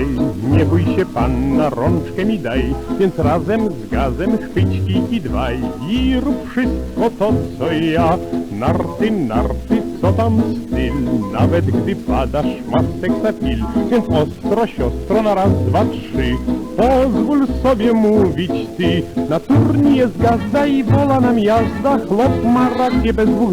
Ci raj, nie bój się panna, rączkę mi daj, więc razem z gazem chwyć kiki dwaj. I rób wszystko to, co ja. Narty, narty, co tam styl, nawet gdy padasz, masz seksapil, więc ostro, siostro, na raz, dwa, trzy. Pozwól sobie mówić ty, na turni jest gazda i wola nam jazda, chłop ma rację bez dwóch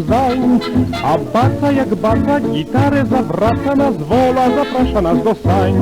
zdań, a baca jak baca, gitarę zawraca nas wola, zaprasza nas do sań.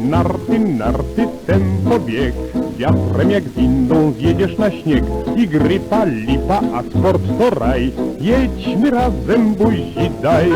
Narty, narty, tempo bieg, wiatrem jak windą zjedziesz na śnieg. I grypa, lipa, a sport to raj, jedźmy razem buzi daj.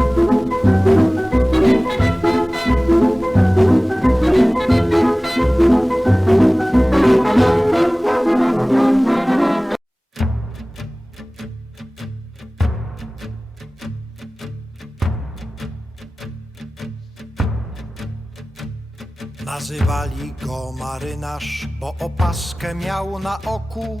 Nazywali go marynarz, bo opaskę miał na oku.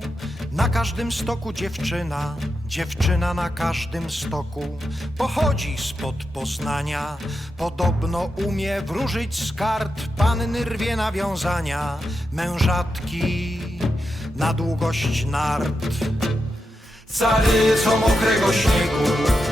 Na każdym stoku dziewczyna, dziewczyna na każdym stoku. Pochodzi spod Poznania, podobno umie wróżyć z kart. Panny rwie nawiązania, mężatki na długość nart. Caryco mokrego śniegu,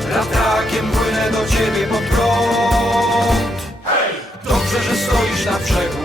ratrakiem płynę do ciebie pod prąd. Dobrze, że stoisz na brzegu,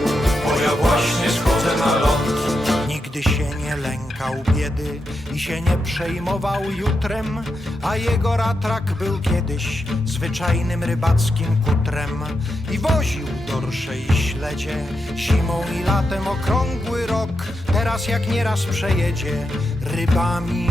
bo ja właśnie schodzę na ląd. Nigdy się nie lękał biedy i się nie przejmował jutrem, a jego ratrak był kiedyś zwyczajnym rybackim kutrem i woził dorsze i śledzie zimą i latem okrągły rok. Teraz jak nieraz przejedzie rybami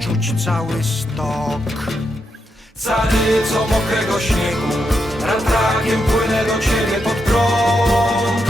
czuć cały stok. Caryco mokrego śniegu, ratrakiem płynę do ciebie pod prąd.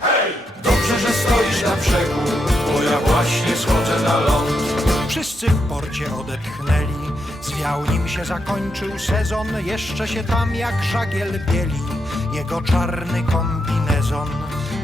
Hej! Dobrze, że stoisz na brzegu, bo ja właśnie schodzę na ląd. Wszyscy w porcie odetchnęli, zwiał nim się zakończył sezon, jeszcze się tam jak żagiel bieli, jego czarny kombinezon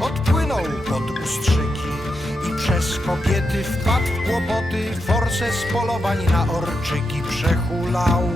odpłynął pod ustrzyki i przez kobiety wpadł w kłopoty, forsę z polowań na orczyki przehulał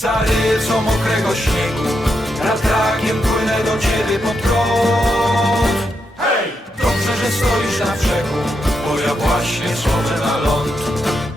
Caryco mokrego śniegu, ratrakiem płynę do ciebie pod prąd. Hej! Dobrze, że stoisz na brzegu, bo ja właśnie schodzę na ląd.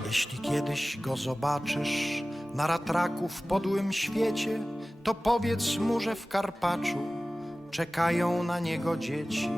Jeśli kiedyś go zobaczysz na ratraku w podłym świecie, to powiedz mu, że w Karpaczu czekają na niego dzieci.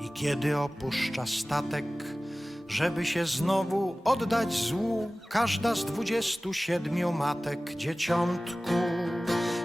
I kiedy opuszcza statek, żeby się znowu oddać złu, każda z dwudziestu siedmiu matek dzieciątku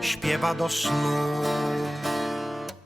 śpiewa do snu.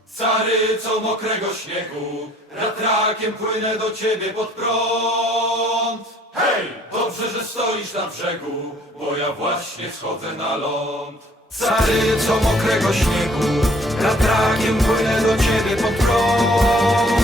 Caryco mokrego śniegu, ratrakiem płynę do ciebie pod prąd. Hej, dobrze, że stoisz na brzegu, bo ja właśnie schodzę na ląd. Caryco mokrego śniegu, ratrakiem płynę do ciebie pod prąd.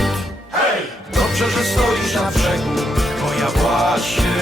Dobrze, że stoisz na brzegu, bo ja właśnie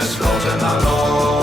schodzę na ląd.